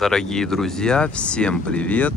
Дорогие друзья, всем привет!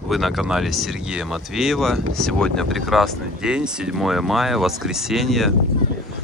Вы на канале Сергея Матвеева. Сегодня прекрасный день, 7 мая, воскресенье.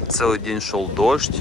Целый день шел дождь.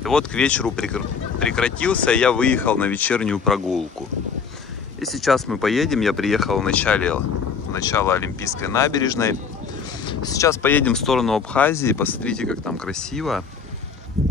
И вот к вечеру прекратился, я выехал на вечернюю прогулку. И сейчас мы поедем. Я приехал в начале, в начало Олимпийской набережной. Сейчас поедем в сторону Абхазии. Посмотрите, как там красиво.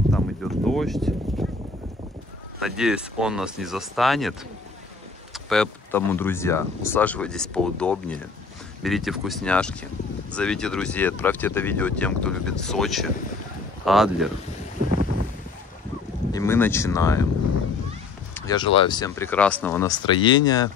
Там идет дождь. Надеюсь, он нас не застанет. Поэтому, друзья, усаживайтесь поудобнее. Берите вкусняшки. Зовите друзей. Отправьте это видео тем, кто любит Сочи, Адлер. И мы начинаем. Я желаю всем прекрасного настроения.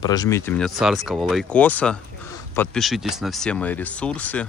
Прожмите мне царского лайкоса. Подпишитесь на все мои ресурсы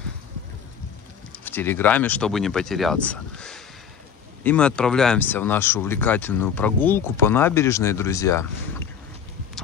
в Телеграме, чтобы не потеряться. И мы отправляемся в нашу увлекательную прогулку по набережной, друзья.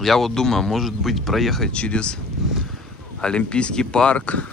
Я вот думаю, может быть, проехать через Олимпийский парк.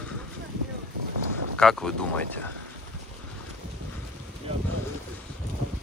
Как вы думаете?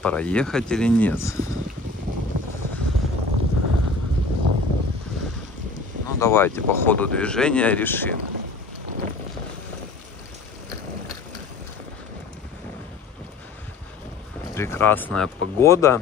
Проехать или нет? Ну, давайте по ходу движения решим. Прекрасная погода,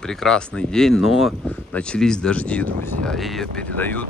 прекрасный день, но начались дожди, друзья. И передают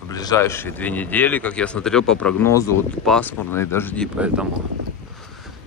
в ближайшие две недели, как я смотрел по прогнозу, вот пасмурные дожди, поэтому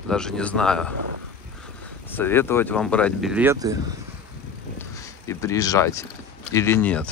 даже не знаю, советовать вам брать билеты и приезжать или нет.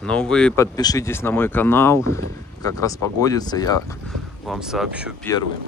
Но вы подпишитесь на мой канал, как распогодится, я вам сообщу первым.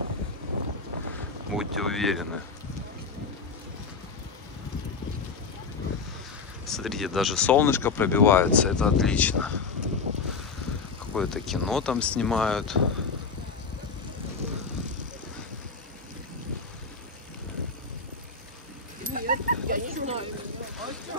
Будьте уверены. Смотрите, даже солнышко пробивается, это отлично. Какое-то кино там снимают.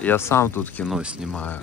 Я сам тут кино снимаю.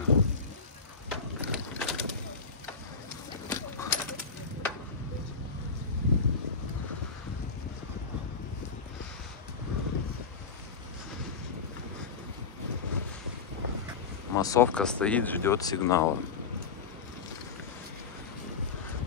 Массовка стоит, ждет сигнала.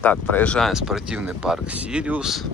Так, проезжаем спортивный парк Сириус.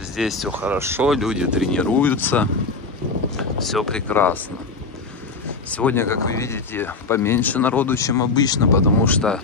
Здесь все хорошо, люди тренируются, все прекрасно. Сегодня, как вы видите, поменьше народу, чем обычно, потому что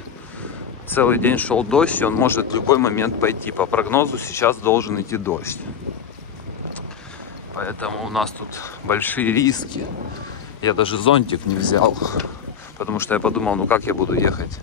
целый день шел дождь, и он может в любой момент пойти. По прогнозу сейчас должен идти дождь. Поэтому у нас тут большие риски. Я даже зонтик не взял, потому что я подумал, ну как я буду ехать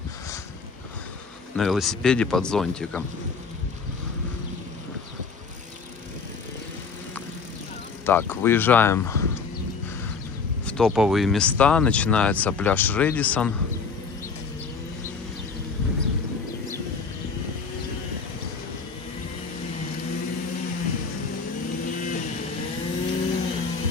на велосипеде под зонтиком. Так, выезжаем в топовые места. Начинается пляж Редисон.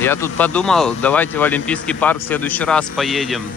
Я тут подумал, давайте в Олимпийский парк в следующий раз поедем.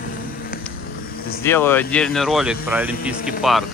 Сделаю отдельный ролик про Олимпийский парк.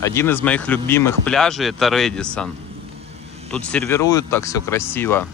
Один из моих любимых пляжей это Редисон. Тут сервируют так все красиво.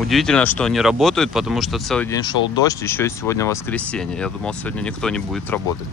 Удивительно, что они работают, потому что целый день шел дождь, еще и сегодня воскресенье. Я думал, сегодня никто не будет работать.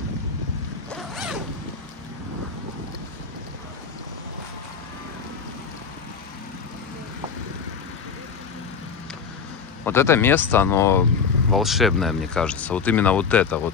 Вот это место, оно волшебное, мне кажется. Вот именно вот это вот.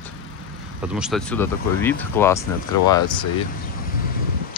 Потому что отсюда такой вид классный открывается. И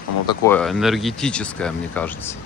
оно такое энергетическое, мне кажется.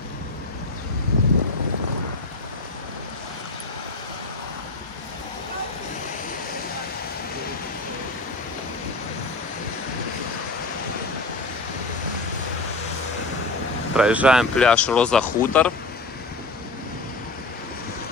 Проезжаем пляж Роза Хутор.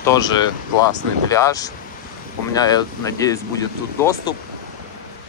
Тоже классный пляж. У меня, я надеюсь, будет тут доступ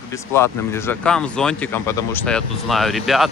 к бесплатным лежакам, зонтикам, потому что я тут знаю ребят,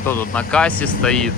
кто тут на кассе стоит.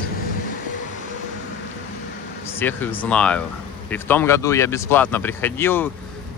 Всех их знаю. И в том году я бесплатно приходил,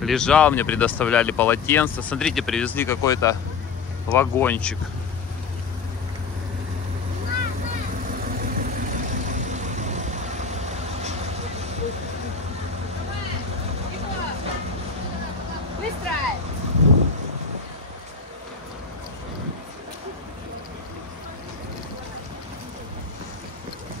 лежал, мне предоставляли полотенце. Смотрите, привезли какой-то вагончик.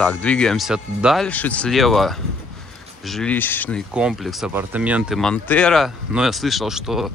Так, двигаемся дальше. Слева жилищный комплекс, апартаменты Монтера. Но я слышал, что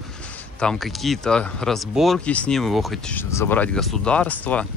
там какие-то разборки с ним, его хочет забрать государство.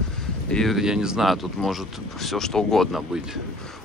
И я не знаю, тут может все что угодно быть,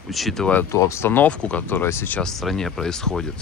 учитывая ту обстановку, которая сейчас в стране происходит.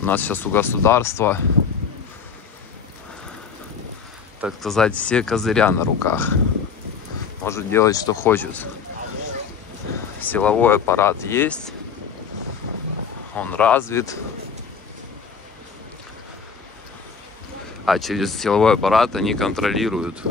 У нас сейчас у государства, так сказать, все козыря на руках. Может делать, что хочет. Силовой аппарат есть, он развит. А через силовой аппарат они контролируют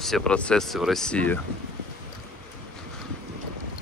все процессы в России.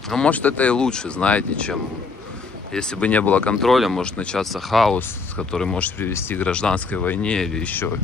Ну, может, это и лучше, знаете, чем если бы не было контроля, может начаться хаос, который может привести к гражданской войне или еще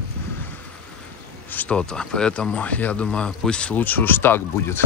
что-то. Поэтому я думаю, пусть лучше уж так будет.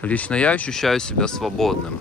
Лично я ощущаю себя свободным.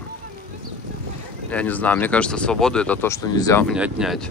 Я не знаю, мне кажется, свобода это то, что нельзя у меня отнять.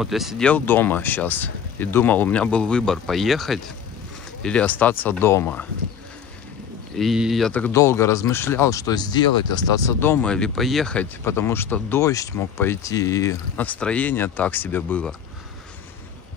Вот я сидел дома сейчас и думал, у меня был выбор поехать или остаться дома. И я так долго размышлял, что сделать, остаться дома или поехать, потому что дождь мог пойти, и настроение так себе было.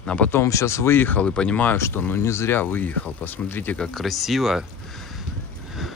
А потом сейчас выехал и понимаю, что ну не зря выехал. Посмотрите, как красиво.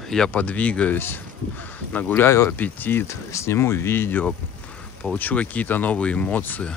Я подвигаюсь, нагуляю аппетит, сниму видео, получу какие-то новые эмоции.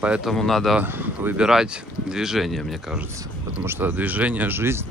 Поэтому надо выбирать движение, мне кажется. Потому что движение – жизнь.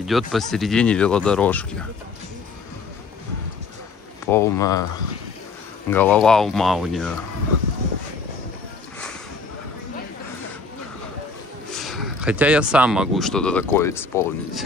Идет посередине велодорожки. Полная голова ума у нее. Хотя я сам могу что-то такое исполнить.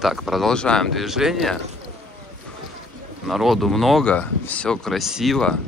Так, продолжаем движение. Народу много, все красиво.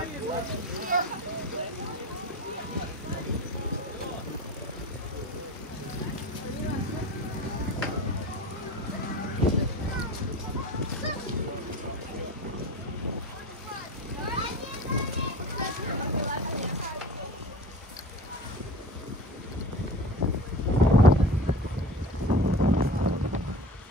Yeah.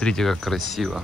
Посмотрите, как красиво.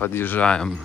Подъезжаем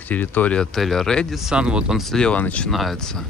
к территории отеля Редисон. Вот он слева начинается.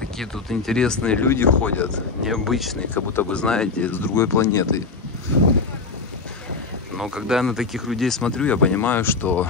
Такие тут интересные люди ходят, необычные, как будто бы, знаете, с другой планеты. Но когда я на таких людей смотрю, я понимаю, что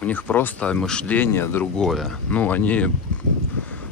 у них просто мышление другое. Ну, они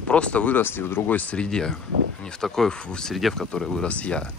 просто выросли в другой среде. Не в такой в среде, в которой вырос я.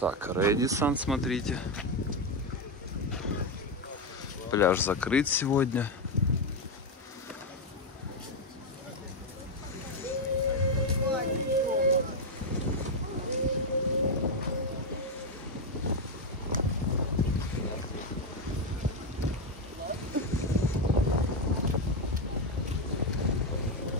Так, Редисон, смотрите. Пляж закрыт сегодня.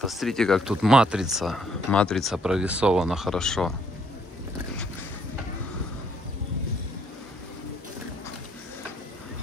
Посмотрите, как тут матрица. Матрица прорисована хорошо.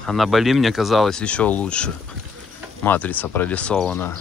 А на Бали мне казалось еще лучше. Матрица прорисована.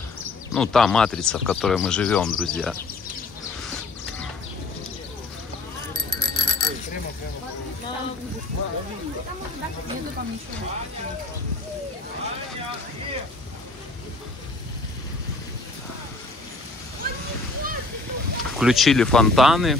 Ну, та матрица, в которой мы живем, друзья. Включили фонтаны.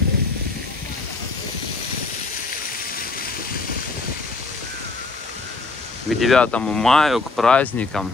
9 маю, к праздникам.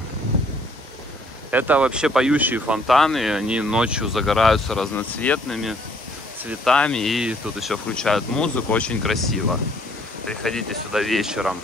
Это вообще поющие фонтаны, они ночью загораются разноцветными цветами и тут еще включают музыку, очень красиво. Приходите сюда вечером.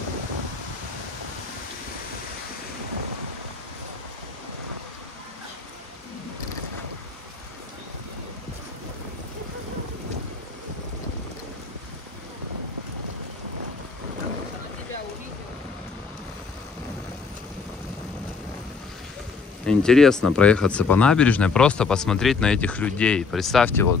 Интересно проехаться по набережной, просто посмотреть на этих людей. Представьте, вот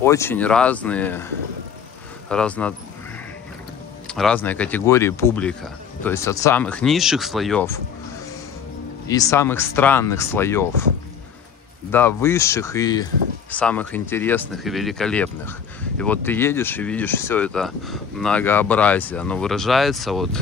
очень разные, разно, разные категории публика. То есть от самых низших слоев и самых странных слоев до высших и самых интересных и великолепных. И вот ты едешь и видишь все это многообразие. Оно выражается вот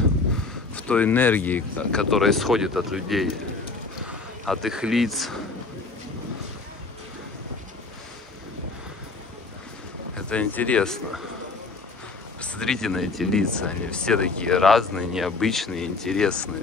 в той энергии, которая исходит от людей от их лиц. Это интересно. Посмотрите на эти лица, они все такие разные, необычные, интересные.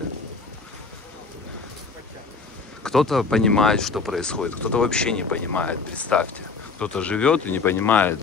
Кто-то понимает, что происходит, кто-то вообще не понимает, представьте. Кто-то живет и не понимает,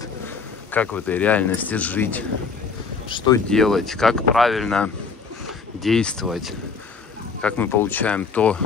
как в этой реальности жить, что делать, как правильно действовать, как мы получаем то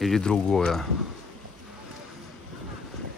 или другое.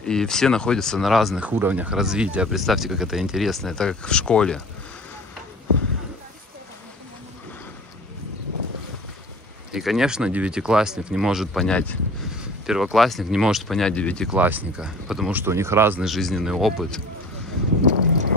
И все находятся на разных уровнях развития. Представьте, как это интересно. Это как в школе. И, конечно, девятиклассник не может понять, первоклассник не может понять девятиклассника, потому что у них разный жизненный опыт,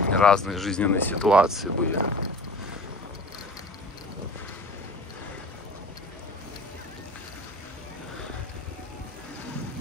разные жизненные ситуации были.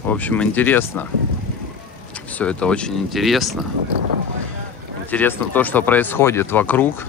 В общем, интересно. Все это очень интересно. Интересно то, что происходит вокруг.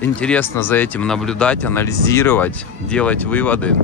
Интересно за этим наблюдать, анализировать, делать выводы.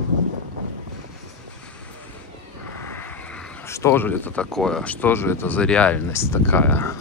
Что же это такое? Что же это за реальность такая?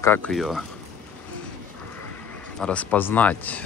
Как ее распознать?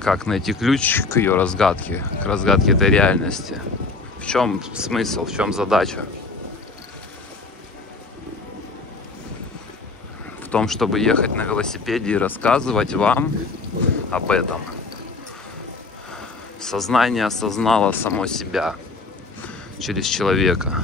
Как найти ключ к ее разгадке, к разгадке этой реальности? В чем смысл, в чем задача? В том, чтобы ехать на велосипеде и рассказывать вам об этом. Сознание осознало само себя через человека.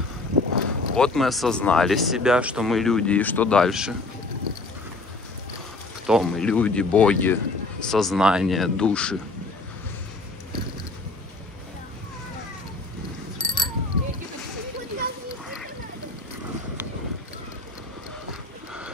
Вот мы осознали себя, что мы люди, и что дальше? Кто мы? Люди, боги, сознание, души.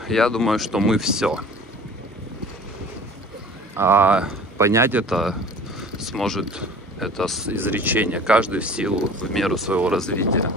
Я думаю, что мы все. А понять это сможет это изречение, каждый в силу, в меру своего развития.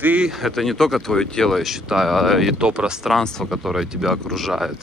Ты — это не только твое тело, я считаю, а и то пространство, которое тебя окружает.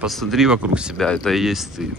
Посмотри вокруг себя, это и есть ты.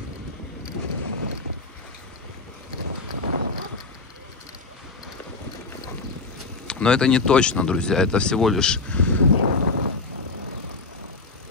Но это не точно, друзья, это всего лишь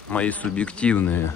мои субъективные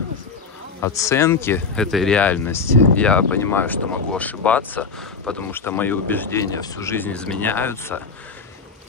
оценки этой реальности. Я понимаю, что могу ошибаться, потому что мои убеждения всю жизнь изменяются.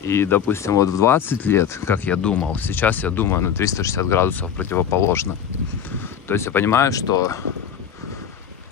И, допустим, вот в 20 лет, как я думал, сейчас я думаю на 360 градусов противоположно. То есть я понимаю, что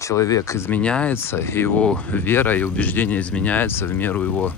человек изменяется, и его вера и убеждения изменяются в меру его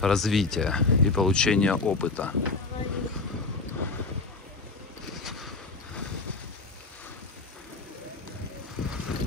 развития и получения опыта.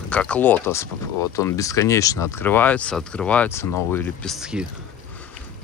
Как лотос. Вот он бесконечно открывается, открываются новые лепестки.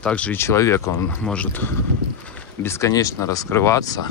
Также и человек, он может бесконечно раскрываться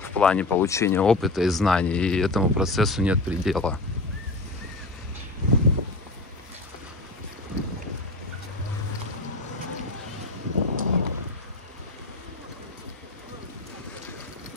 в плане получения опыта и знаний. И этому процессу нет предела.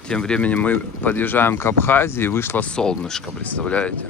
Тем временем мы подъезжаем к Абхазии, вышло солнышко, представляете?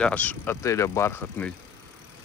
Пляж отеля Бархатный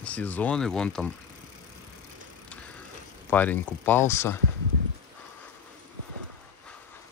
сезон. И вон там парень купался.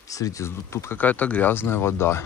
Смотрите, тут какая-то грязная вода.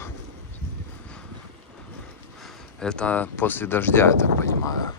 Это после дождя, я так понимаю.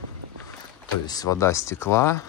То есть вода стекла,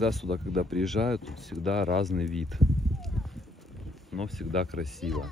всегда сюда, когда приезжаю, тут всегда разный вид. Но всегда красиво.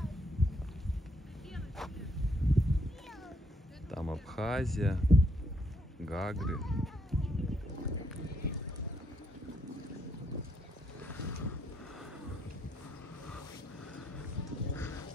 Там Абхазия, Гагры.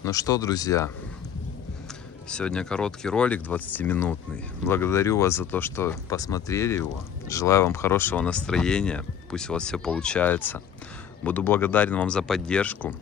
Ну что, друзья, Сегодня короткий ролик, 20-минутный. Благодарю вас за то, что посмотрели его. Желаю вам хорошего настроения. Пусть у вас все получается. Буду благодарен вам за поддержку.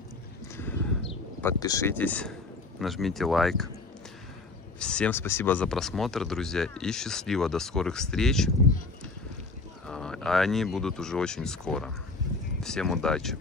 Подпишитесь, нажмите лайк. Всем спасибо за просмотр, друзья. И счастливо. До скорых встреч. А они будут уже очень скоро. Всем удачи.